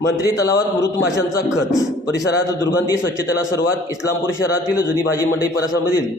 मंत्री तलावात मृत माशांचा खच. परिसरात दुर्गंधी स्वच्छतेला सुरुवात. इस्लामपूर शहरातील जुनी भाजी मंडई परिसरामधील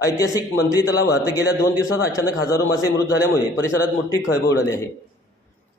ऐतिहासिक मंत्री तलावात गेल्या दोन दिवसात अचानक हजारो मासे मृत झाल्यामुळे परिसरात मोठी खळबळ उडाली आहे.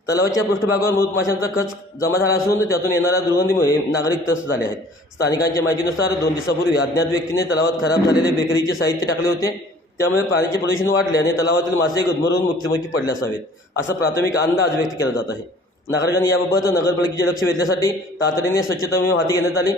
तलावाच्या पृष्ठभागावर मृत माशांचा खच जमा झाला असून त्यातून येणाऱ्या दुर्गंधीमुळे नागरिक त्रस्त झाले आहेत. स्थानिकांच्या माहितीनुसार दोन दिवसापूर्वी अज्ञात व्यक्तीने तलावात खराब झालेले बेकरीचे साहित्य टाकले होते. त्यामुळे पाण्याचे प्रदूषण वाढले आणि तलावातील मासे गुदमरून मृत्युमुखी पडले असावेत असा प्राथमिक अंदाज व्यक्त केला जात आहे. नागरिकांनी याबाबत नगरपालिकेचे लक्ष वेधण्यासाठी तातडीने स्वच्छता मोहीम हाती घेण्यात आली.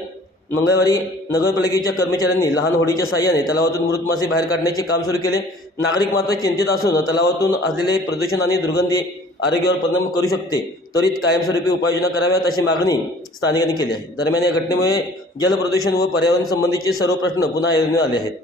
मंगळवारी नगरपालिकेच्या कर्मचाऱ्यांनी लहान होडीच्या साह्याने तलावातून मृत मासे बाहेर काढण्याचे काम सुरू केले. नागरिक मात्र चिंतित असून तलावातून असलेले प्रदूषण आणि दुर्गंधी आरोग्यावर परिणाम करू शकते त्वरित कायमस्वरूपी उपाययोजना कराव्यात अशी मागणी स्थानिकांनी केली आहे. दरम्यान या घटनेमुळे जलप्रदूषण व पर्यावरण संबंधीचे सर्व प्रश्न पुन्हा ऐरणीवर आले आहेत.